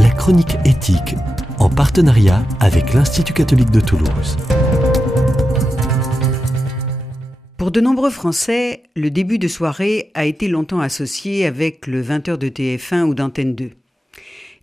la chronique éthique, en partenariat avec l'Institut catholique de Toulouse. Pour de nombreux Français, le début de soirée a été longtemps associé avec le 20h de TF1 ou d'Antenne 2.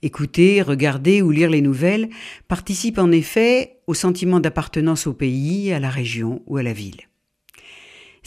Écouter, regarder ou lire les nouvelles participe en effet au sentiment d'appartenance au pays, à la région ou à la ville.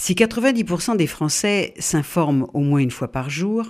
Si 90% des Français s'informent au moins une fois par jour,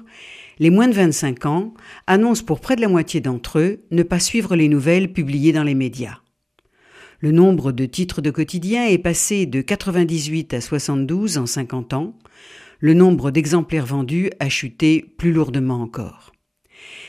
les moins de 25 ans annoncent pour près de la moitié d'entre eux ne pas suivre les nouvelles publiées dans les médias. Le nombre de titres de quotidien est passé de 98 à 72 en 50 ans. Le nombre d'exemplaires vendus a chuté plus lourdement encore.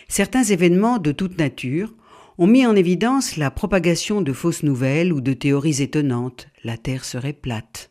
Certains événements de toute nature ont mis en évidence la propagation de fausses nouvelles ou de théories étonnantes. La Terre serait plate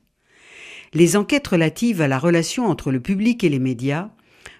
les enquêtes relatives à la relation entre le public et les médias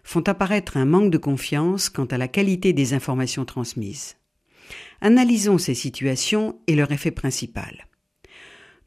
font apparaître un manque de confiance quant à la qualité des informations transmises. Analysons ces situations et leur effet principal.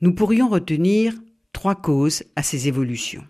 Nous pourrions retenir trois causes à ces évolutions.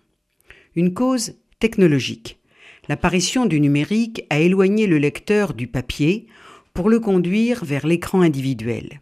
Une cause technologique. L'apparition du numérique a éloigné le lecteur du papier pour le conduire vers l'écran individuel.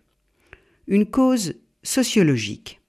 Une cause sociologique.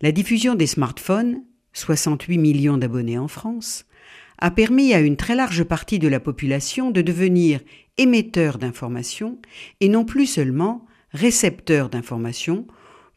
La diffusion des smartphones 68 millions d'abonnés en France, a permis à une très large partie de la population de devenir émetteur d'informations et non plus seulement récepteur d'informations,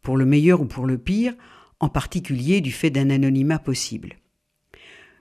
pour le meilleur ou pour le pire, en particulier du fait d'un anonymat possible.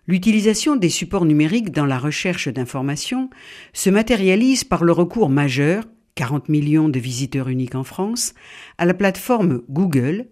L'utilisation des supports numériques dans la recherche d'informations se matérialise par le recours majeur, 40 millions de visiteurs uniques en France, à la plateforme Google,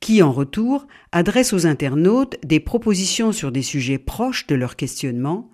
qui, en retour, adresse aux internautes des propositions sur des sujets proches de leur questionnement,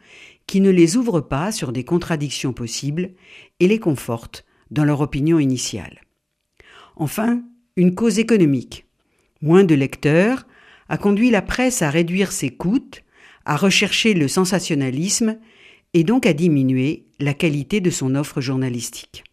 qui ne les ouvrent pas sur des contradictions possibles et les confortent dans leur opinion initiale. Enfin, une cause économique. Moins de lecteurs a conduit la presse à réduire ses coûts, à rechercher le sensationnalisme et donc à diminuer la qualité de son offre journalistique.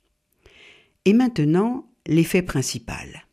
Et maintenant, l'effet principal.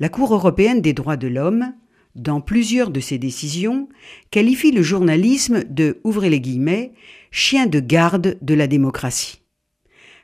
La Cour européenne des droits de l'homme, dans plusieurs de ses décisions, qualifie le journalisme de, ouvrez les guillemets, chien de garde de la démocratie.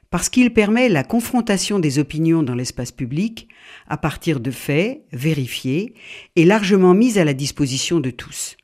Parce qu'il permet la confrontation des opinions dans l'espace public à partir de faits vérifiés et largement mis à la disposition de tous.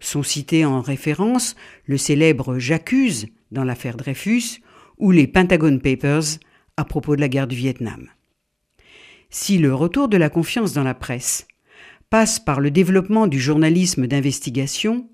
Sont cités en référence le célèbre J'accuse dans l'affaire Dreyfus ou les Pentagon Papers à propos de la guerre du Vietnam. Si le retour de la confiance dans la presse passe par le développement du journalisme d'investigation,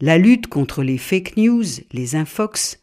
la lutte contre les fake news, les infox,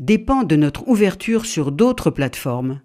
dépend de notre ouverture sur d'autres plateformes,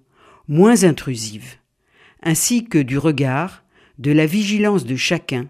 moins intrusives, ainsi que du regard, de la vigilance de chacun,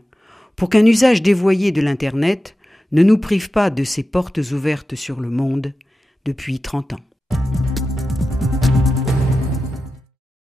pour qu'un usage dévoyé de l'Internet ne nous prive pas de ses portes ouvertes sur le monde depuis 30 ans.